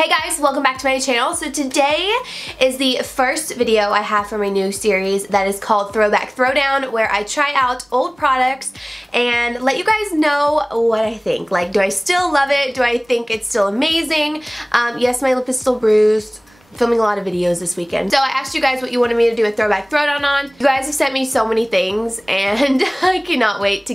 Hey guys, welcome back to my channel. So today is the first video I have for my new series that is called Throwback Throwdown where I try out old products and let you guys know what I think. Like, do I still love it? Do I think it's still amazing? Um, yes, my lip is still bruised filming a lot of videos this weekend. So I asked you guys what you wanted me to do a throwback throwdown on. You guys have sent me so many things and I cannot wait to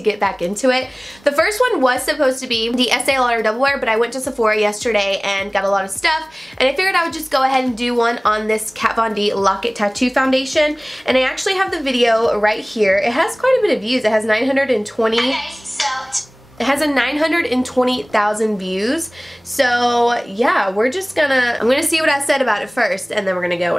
get back into it. The first one was supposed to be the Estee Lauder Double Wear, but I went to Sephora yesterday and got a lot of stuff and I figured I would just go ahead and do one on this Kat Von D Lock It Tattoo Foundation and I actually have the video right here. It has quite a bit of views. It has 920. Okay, so it has a 920,000 views. So yeah, we're just gonna, I'm gonna see what I said about it first and then we're gonna go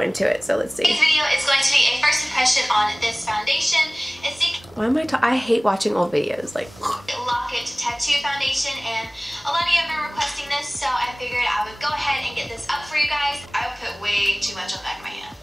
into it. So let's see. This video is going to be a first impression on this foundation. It's the Why am I I hate watching old videos. Like Lock It Tattoo Foundation and a lot of you have been requesting this so I figured I would go ahead and get this up for you guys. I put way too much on the back of my hand.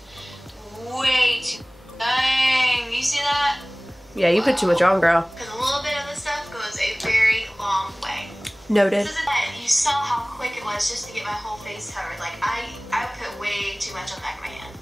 Way too. Dang, you see that? Yeah, you wow. put too much on, girl. Noted. You saw how quick it was just to get my whole face covered. Like, I, I put way too much on the back of my hand.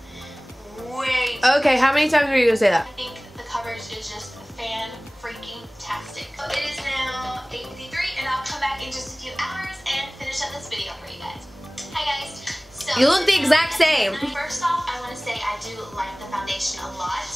Way Okay, how many times were you to say that? I think the coverage is just fan freaking tastic. So it is now 8.53 and I'll come back in just a few hours and finish up this video for you guys. Hi guys. So, you look the exact same. First off, I want to say I do like the foundation a lot.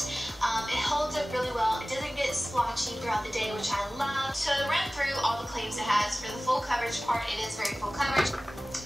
Throughout the day, which I love. To run through all the claims it has, for the full coverage part, it is very full coverage.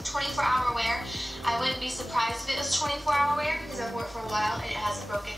24 hour wear. I wouldn't be surprised if it was 24 hour wear because I've worked for a while and it hasn't broken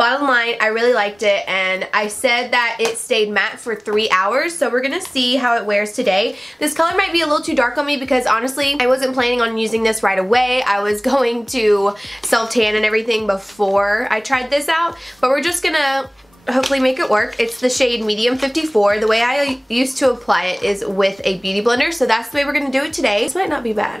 Bottom line, I really liked it and I said that it stayed matte for three hours so we're gonna see how it wears today. This color might be a little too dark on me because honestly, I wasn't planning on using this right away. I was going to self tan and everything before I tried this out, but we're just gonna hopefully make it work. It's the shade Medium 54. The way I used to apply it is with a beauty blender, so that's the way we're going to do it today. This might not be bad.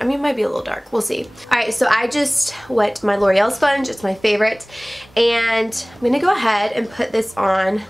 I mean, it might be a little dark. We'll see. Alright, so I just wet my L'Oreal sponge. It's my favorite. And I'm going to go ahead and put this on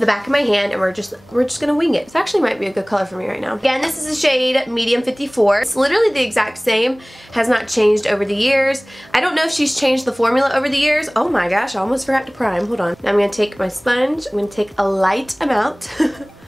the back of my hand and we're just we're just gonna wing it. This actually might be a good color for me right now. Again, this is a shade medium 54. It's literally the exact same, has not changed over the years. I don't know if she's changed the formula over the years. Oh my gosh, I almost forgot to prime. Hold on. Now I'm gonna take my sponge, I'm gonna take a light amount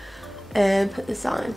and put this on.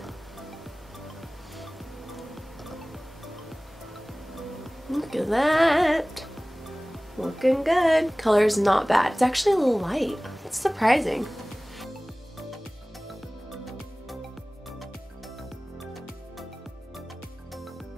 Look at that. Looking good. Color is not bad. It's actually a little light. It's surprising.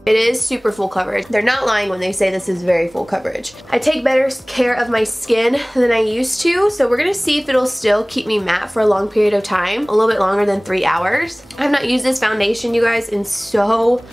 It is super full coverage. They're not lying when they say this is very full coverage. I take better care of my skin than I used to, so we're gonna see if it'll still keep me matte for a long period of time, a little bit longer than three hours. I have not used this foundation, you guys, in so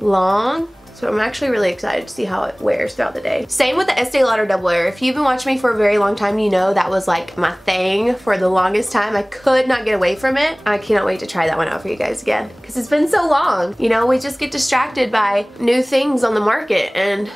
long. So I'm actually really excited to see how it wears throughout the day. Same with the Estee Lauder Double. If you've been watching me for a very long time, you know that was like my thing for the longest time. I could not get away from it. I cannot wait to try that one out for you guys again because it's been so long. You know, we just get distracted by new things on the market and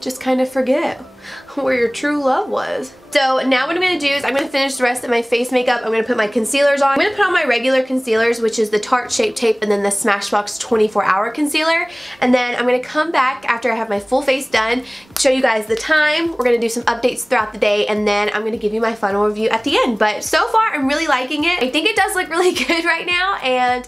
just kind of forget where your true love was. So now what I'm going to do is I'm going to finish the rest of my face makeup. I'm going to put my concealers on. I'm going to put on my regular concealers, which is the Tarte Shape Tape and then the Smashbox 24 Hour Concealer. And then I'm going to come back after I have my full face done, show you guys the time. We're going to do some updates throughout the day and then I'm going to give you my final review at the end. But so far, I'm really liking it. I think it does look really good right now and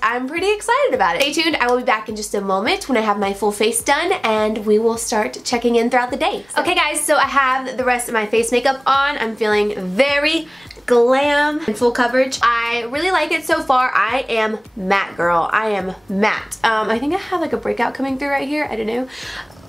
I'm pretty excited about it. Stay tuned. I will be back in just a moment when I have my full face done and we will start checking in throughout the day. So. Okay guys, so I have the rest of my face makeup on. I'm feeling very glam and full coverage. I really like it so far. I am matte girl. I am matte. Um, I think I have like a breakout coming through right here. I don't know.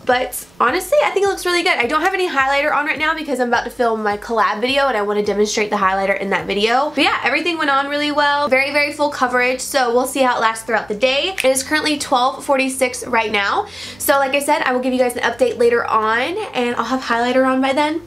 But honestly, I think it looks really good. I don't have any highlighter on right now because I'm about to film my collab video and I want to demonstrate the highlighter in that video. But yeah, everything went on really well. Very, very full coverage. So we'll see how it lasts throughout the day. It is currently 12.46 right now. So like I said, I will give you guys an update later on and I'll have highlighter on by then.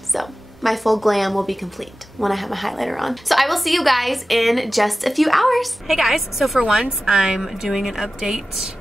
So my full glam will be complete when I have my highlighter on. So I will see you guys in just a few hours. Hey guys, so for once I'm doing an update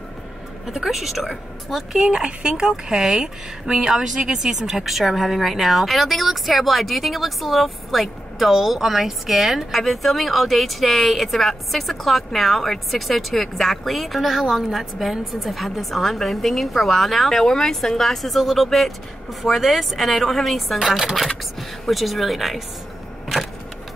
at the grocery store. Looking, I think, okay. I mean, obviously you can see some texture I'm having right now. I don't think it looks terrible. I do think it looks a little, like, dull on my skin. I've been filming all day today. It's about 6 o'clock now, or it's 6.02 exactly. I don't know how long that's been since I've had this on, but I'm thinking for a while now. I wore my sunglasses a little bit before this, and I don't have any sunglass marks, which is really nice.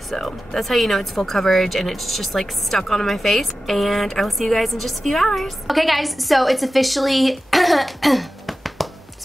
So that's how you know it's full coverage and it's just like stuck onto my face. And I will see you guys in just a few hours. Okay guys, so it's officially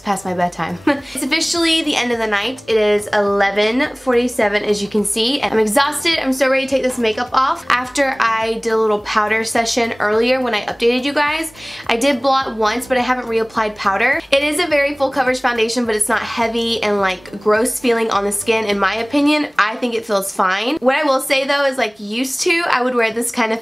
past my bedtime. it's officially the end of the night. It is 11.47 as you can see. I'm exhausted. I'm so ready to take this makeup off. After I did a little powder session earlier when I updated you guys, I did blot once but I haven't reapplied powder. It is a very full coverage foundation but it's not heavy and like gross feeling on the skin in my opinion. I think it feels fine. What I will say though is like used to I would wear this kind of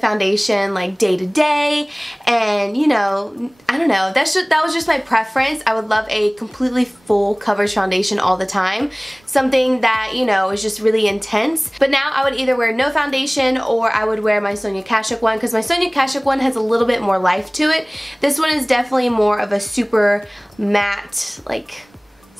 foundation like day to day and you know I don't know that's just that was just my preference. I would love completely full coverage foundation all the time. Something that, you know, is just really intense. But now I would either wear no foundation or I would wear my Sonia Kashuk one because my Sonia Kashuk one has a little bit more life to it. This one is definitely more of a super matte, like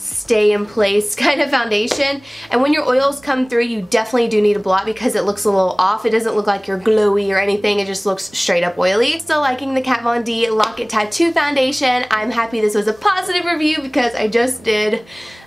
stay in place kind of foundation. And when your oils come through, you definitely do need a blot because it looks a little off. It doesn't look like you're glowy or anything. It just looks straight up oily. Still liking the Kat Von D Lock It Tattoo Foundation. I'm happy this was a positive review because I just did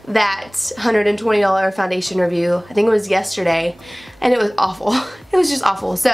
that $120 foundation review. I think it was yesterday and it was awful. It was just awful. So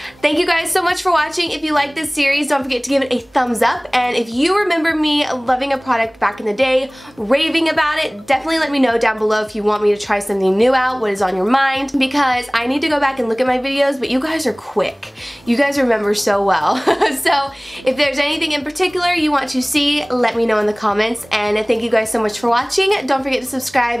thank you guys so much for watching. If you like this series, don't forget to give it a thumbs up. And if you remember me loving a product back in the day, raving about it, definitely let me know down below if you want me to try something new out, what is on your mind, because I need to go back and look at my videos, but you guys are quick. You guys remember so well. so if there's anything in particular you want to see, let me know in the comments. And thank you guys so much for watching. Don't forget to subscribe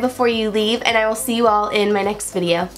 before you leave, and I will see you all in my next video.